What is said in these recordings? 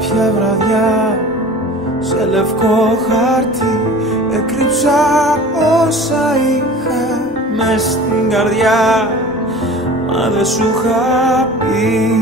κάποια βραδιά σε λευκό χάρτη έκρυψα όσα είχα μες στην καρδιά μα δεν σου είχα πει.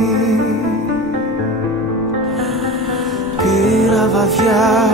Πήρα βαθιά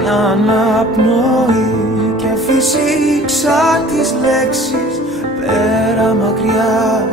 μια αναπνοή και φυσήξα τις λέξεις πέρα μακριά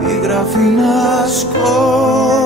η γραφή να σκορπιστεί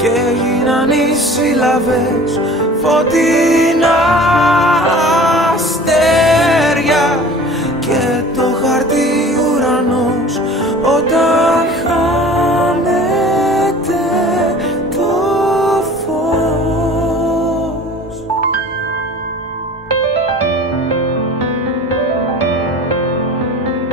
και έγιναν οι σύλλαβες φωτεινά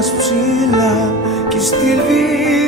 κοιτάς ψηλά και η στήλβη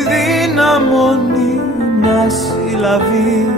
δυναμώνει μια συλλαβή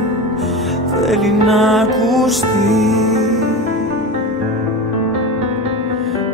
θέλει να ακουστεί.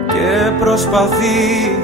Και προσπαθεί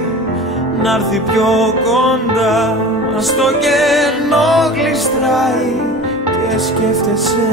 να έρθει πιο κοντά. Μας στο κενό γλιστράει και σκέφτεσαι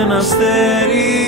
ένα αστέρι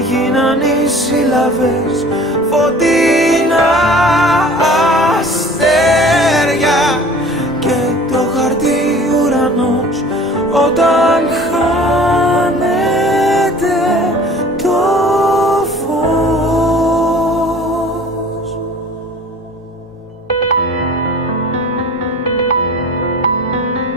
έγιναν οι σύλλαβες φωτεινά.